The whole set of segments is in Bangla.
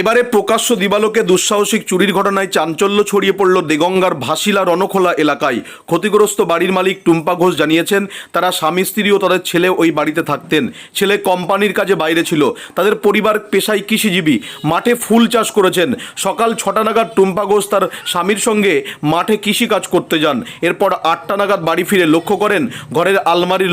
এবারে প্রকাশ্য দিবালোকে দুঃসাহসিক চুরির ঘটনায় চাঞ্চল্য ছড়িয়ে পড়ল দেগঙ্গার ভাসিলা রণখোলা এলাকায়। ক্ষতিগ্রস্ত বাড়ির মালিক টুম্পা ঘোষ জানিয়েছেন, তারা স্বামী, স্ত্রী ও তাদের ছেলে ওই বাড়িতে থাকতেন। ছেলে কোম্পানির কাজে বাইরে ছিল। তাদের পরিবার পেশায় কৃষিজীবী। মাঠে ফুল চাষ করেছেন। সকাল ছটা নাগাদ টুম্পা ঘোষ তার স্বামীর সঙ্গে মাঠে কৃষি কাজ করতে যান। এরপর আটটা নাগাদ বাড়ি ফিরে লক্ষ্য করেন, ঘরের আলমারির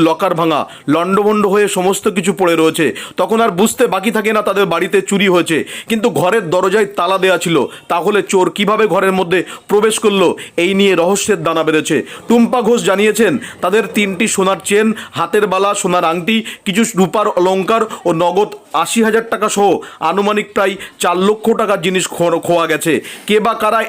লকার ভাঙা, লণ্ডভণ্ড হয়ে সমস্ত কিছু পড়ে রয়েছে। তখন আর বুঝতে বাকি থাকে না তাদের বাড়িতে চুরি হয়েছে। কিন্তু ঘরের দরজায় তালা দেওয়া ছিল। তাহলে চোর কীভাবে ঘরের মধ্যে প্রবেশ করল? এই নিয়ে রহস্যের দানা বেড়েছে। টুম্পা ঘোষ জানিয়েছেন, তাদের তিনটি সোনার চেন, হাতের বালা, সোনার আংটি, কিছু রূপার অলংকার ও নগদ আশি হাজার টাকা সহ আনুমানিক প্রায় চার লক্ষ টাকার জিনিস খোয়া গেছে। কে বা কারা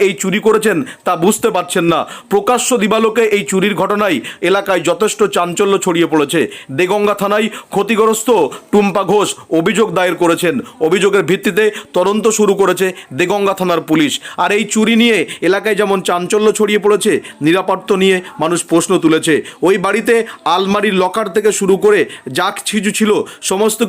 এই চুরি করেছেন তা বুঝতে পারছেন না। প্রকাশ্য দিবালোকে এই চুরির ঘটনায় এলাকায় যথেষ্ট চাঞ্চল্য ছড়িয়ে পড়েছে। দেগঙ্গা থানায় ক্ষতিগ্রস্ত টুম্পা ঘোষ অভিযোগ দায়ের করেছেন। অভিযোগের ভিত্তিতে তদন্ত শুরু করেছে দেগঙ্গা থানার পুলিশ। আর এই চুরি নিয়ে এলাকায় যেমন চাঞ্চল্য ছড়িয়ে পড়েছে, নিরাপত্তা নিয়ে মানুষ প্রশ্ন তুলেছে। ওই বাড়িতে আলমারির লকার থেকে শুরু করে যাক ছিজু ছিল, সমস্ত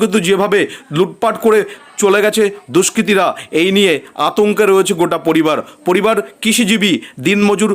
কিন্তু যেভাবে লুটপাট করে চলে গেছে দুষ্কৃতীরা। এই নিয়ে আতঙ্কে রয়েছে গোটা পরিবার। পরিবার কৃষিজীবী, দিনমজুর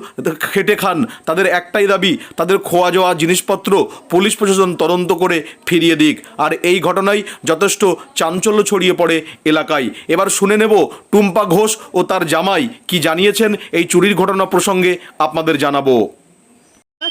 খেটে খান। তাদের একটাই দাবি, তাদের খোয়া যাওয়া জিনিসপত্র পুলিশ প্রশাসন তদন্ত করে ফিরিয়ে দিক। আর এই ঘটনায় যথেষ্ট চাঞ্চল্য ছড়িয়ে পড়ে এলাকায়। এবার শুনে নেব টুম্পা ঘোষ ও তার জামাই কি জানিয়েছেন এই চুরির ঘটনা প্রসঙ্গে আপনাদের জানাব।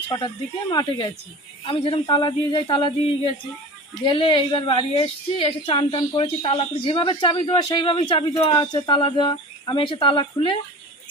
ছটার দিকে মাঠে গেছি। আমি যেরকম তালা দিয়ে যাই, তালা দিয়ে গেছি। গেলে এইবার বাড়ি এসেছি, এসে চান টান করেছি, তালা খুলে যেভাবে চাবি দেওয়া সেইভাবেই চাবি দেওয়া আছে, তালা দেওয়া। আমি এসে তালা খুলে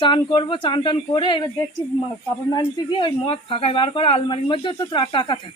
চান করব, চান টান করে এবার দেখছি কাপড় নাড়িতে গিয়ে ওই মগ ফাঁকায় বার করা আলমারির মধ্যে তো টাকা থাকে।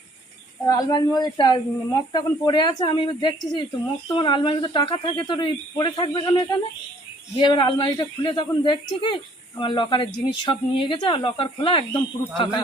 আলমারির মধ্যে মগ তখন পড়ে আছে, আমি এবার দেখছি যে তো মগ তোমার আলমারির মধ্যে টাকা থাকে, তোর এই পড়ে থাকবে কেন এখানে? দিয়ে এবার আলমারিটা খুলে তখন দেখছি কি, আমার লকারের জিনিস সব নিয়ে গেছে, আর লকার খোলা একদম পুরো ফাঁকা।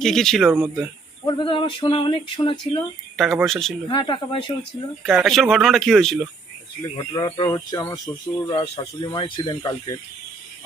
কি কি ছিল ওর মধ্যে? ওর ভেতরে আমার সোনা অনেক সোনা ছিল। টাকা পয়সা ছিল? হ্যাঁ টাকা পয়সাও ছিল। অ্যাকচুয়াল ঘটনাটা কি হয়েছিল? অ্যাকচুয়ালি ঘটনাটা হচ্ছে আমার শ্বশুর আর শাশুড়ি মাই ছিলেন কালকে।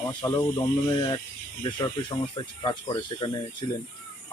আমার শালাও দমদমে এক বেসরকারি সংস্থায় কাজ করে সেখানে ছিলেন।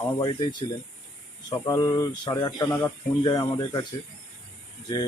আমার বাড়িতেই ছিলেন। সকাল সাড়ে আটটা নাগাদ ফোন যায় আমাদের কাছে যে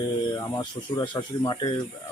আমার শ্বশুর আর শাশুড়ি মাঠে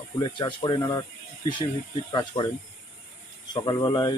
ফুলের চাষ করে এনারা কৃষি ভিত্তিক কাজ করেন। সকালবেলায়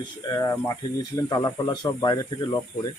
মাঠে গিয়েছিলেন তালা ফালা সব বাইরে থেকে লক করে।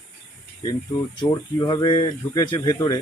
কিন্তু চোর কীভাবে ঢুকেছে ভেতরে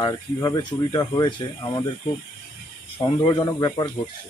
আর কীভাবে চুরিটা হয়েছে আমাদের খুব সন্দেহজনক ব্যাপার ঘটছে।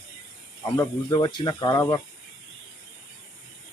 আমরা বুঝতে পারছি না কারা বা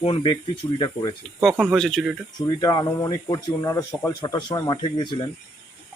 কোন ব্যক্তি চুরিটা করেছে। কখন হয়েছে চুরিটা? চুরিটা আনুমানিক করছি ওনারা সকাল ছটার সময় মাঠে গিয়েছিলেন।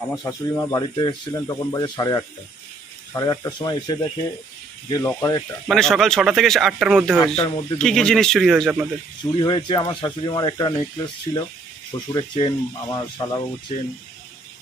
আমার শাশুড়ি মা বাড়িতে এসেছিলেন তখন বাজে সাড়ে আটটা। সাড়ে আটটার সময় এসে দেখে যে লকারেরটা মানে সকাল ছটা থেকে আটটার মধ্যে আটটার মধ্যে কি কি জিনিস চুরি হয়েছে আপনাদের? চুরি হয়েছে আমার শাশুড়ি মার একটা নেকলেস ছিল। শ্বশুরের চেন আমার শালাবাবুর চেন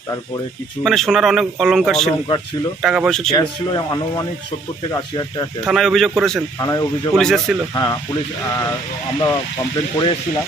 তারপরে কিছু মানে সোনার অনেক অলংকার ছিল। অলংকার ছিল। টাকা পয়সা ছিল। ক্যাশ ছিল আনুমানিক সত্তর থেকে আশি হাজার টাকা cash। থানায় অভিযোগ করেছেন? থানায় অভিযোগ পুলিশ আমরা- এসেছিল? হ্যাঁ পুলিশ আহ, আমরা কমপ্লেন করে এসেছিলাম।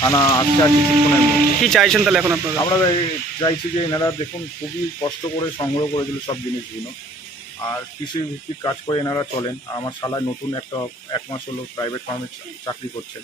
থানা আসতে আর কিছুক্ষণের মধ্যে। কি চাইছেন তাহলে এখন আপনারা? আমরা এই- চাইছি যে এনারা দেখুন খুবই কষ্ট করে সংগ্রহ করেছিল সব জিনিসগুলো। আর কৃষি ভিত্তিক কাজ করে এনারা চলেন। আমার শালায় নতুন একটা এক মাস হলো প্রাইভেট ফার্মে চাকরি করছেন।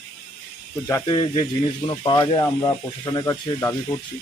তো যাতে যে জিনিসগুলো পাওয়া যায় আমরা প্রশাসনের কাছে দাবি করছি।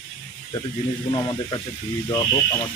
যাতে জিনিসগুলো আমাদের কাছে ফিরিয়ে দেওয়া হোক আমার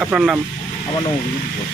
আপনার নাম? আমার নাম অভিজিৎ ঘোষ।